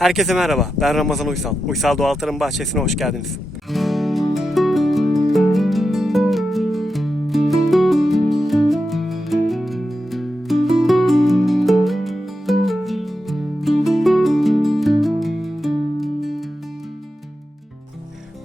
Herkese merhaba, ben Ramazan Uysal. Uysal Doğal Tarım Bahçesi'ne hoş geldiniz.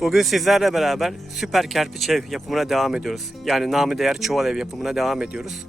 Bugün sizlerle beraber süper kerpiç ev yapımına devam ediyoruz. Yani namı değer çuval ev yapımına devam ediyoruz.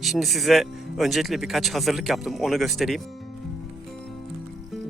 Şimdi size öncelikle birkaç hazırlık yaptım, onu göstereyim.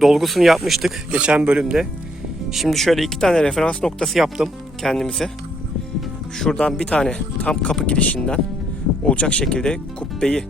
Dolgusunu yapmıştık geçen bölümde. Şimdi şöyle iki tane referans noktası yaptım kendimize. Şuradan bir tane tam kapı girişinden olacak şekilde kubbeyi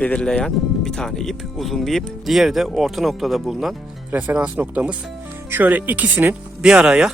belirleyen bir tane ip, uzun bir ip. Diğeri de orta noktada bulunan referans noktamız. Şöyle ikisinin bir araya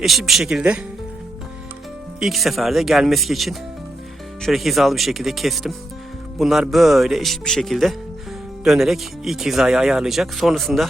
eşit bir şekilde ilk seferde gelmesi için şöyle hizalı bir şekilde kestim. Bunlar böyle eşit bir şekilde dönerek ilk hizayı ayarlayacak. Sonrasında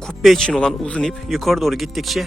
kubbe için olan uzun ip yukarı doğru gittikçe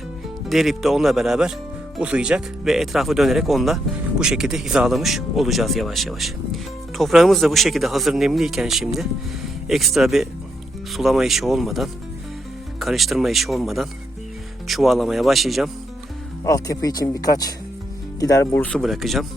diğer ip de onunla beraber uzayacak ve etrafı dönerek onunla bu şekilde hizalamış olacağız yavaş yavaş. Toprağımız da bu şekilde hazır nemliyken şimdi ekstra bir sulama işi olmadan, karıştırma işi olmadan çuvallamaya başlayacağım. Altyapı için birkaç gider borusu bırakacağım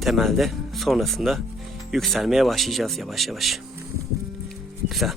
temelde. Sonrasında yükselmeye başlayacağız yavaş yavaş. Güzel.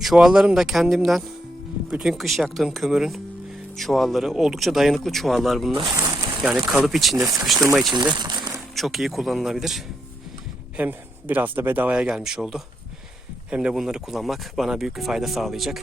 Çuvallarım da kendimden bütün kış yaktığım kömürün çuvalları. Oldukça dayanıklı çuvallar bunlar. Yani kalıp içinde, sıkıştırma içinde çok iyi kullanılabilir. Hem biraz da bedavaya gelmiş oldu. Hem de bunları kullanmak bana büyük bir fayda sağlayacak.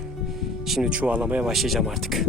Şimdi çuvallamaya başlayacağım artık.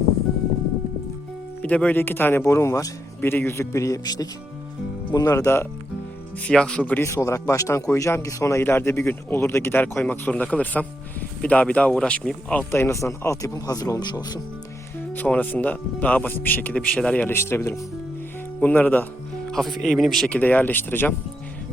Bir de böyle iki tane borum var. Biri yüzlük, biri yetmişlik. Bunları da siyah su gri olarak baştan koyacağım ki sonra ileride bir gün olur da gider koymak zorunda kalırsam bir daha bir daha uğraşmayayım. Altta en azından altyapım hazır olmuş olsun. Sonrasında daha basit bir şekilde bir şeyler yerleştirebilirim. Bunları da hafif eğimli bir şekilde yerleştireceğim.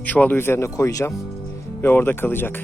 Çuvalı üzerine koyacağım ve orada kalacak.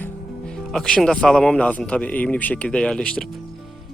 Akışını da sağlamam lazım tabii eğimli bir şekilde yerleştirip.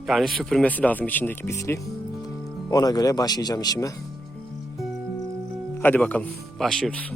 Yani süpürmesi lazım içindeki pisliği. Ona göre başlayacağım işime. Hadi bakalım başlıyoruz.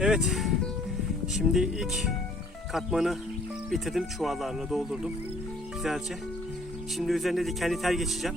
Evet. Şimdi ilk katmanı bitirdim. Çuvallarla doldurdum. Güzelce. Şimdi üzerine dikenli tel geçeceğim.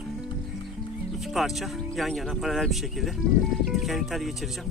İki parça yan yana paralel bir şekilde dikenli tel geçireceğim.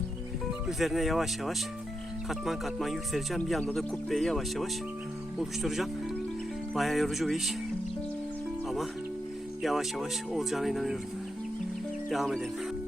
Üzerine yavaş yavaş katman katman yükseleceğim. Bir yanda da kubbeyi yavaş yavaş oluşturacağım. Bayağı yorucu bir iş. Ama yavaş yavaş olacağına inanıyorum. Devam edelim.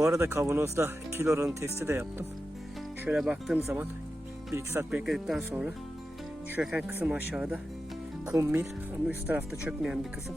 Bu arada kavanozda kilo oranı testi de yaptım. Şöyle baktığım zaman 1-2 saat bekledikten sonra çöken kısım aşağıda kum mil ama üst tarafta çökmeyen bir kısım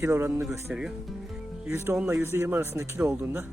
kilo oranını gösteriyor. %10 ile %20 arasında kilo olduğunda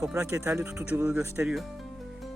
toprak yeterli tutuculuğu gösteriyor.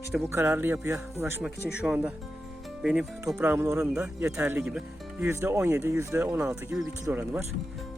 İşte bu kararlı yapıya ulaşmak için şu anda benim toprağımın oranı da yeterli gibi. %17, %16 gibi bir kilo oranı var.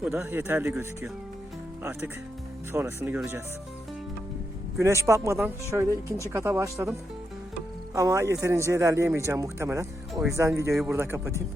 Bu da yeterli gözüküyor. Artık sonrasını göreceğiz. Güneş batmadan şöyle ikinci kata başladım. Ama yeterince ilerleyemeyeceğim muhtemelen. O yüzden videoyu burada kapatayım.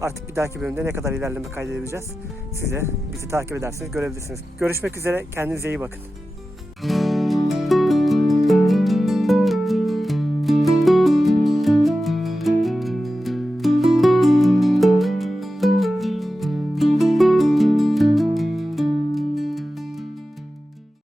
Artık bir dahaki bölümde ne kadar ilerleme kaydedebileceğiz size bizi takip edersiniz görebilirsiniz. Görüşmek üzere kendinize iyi bakın.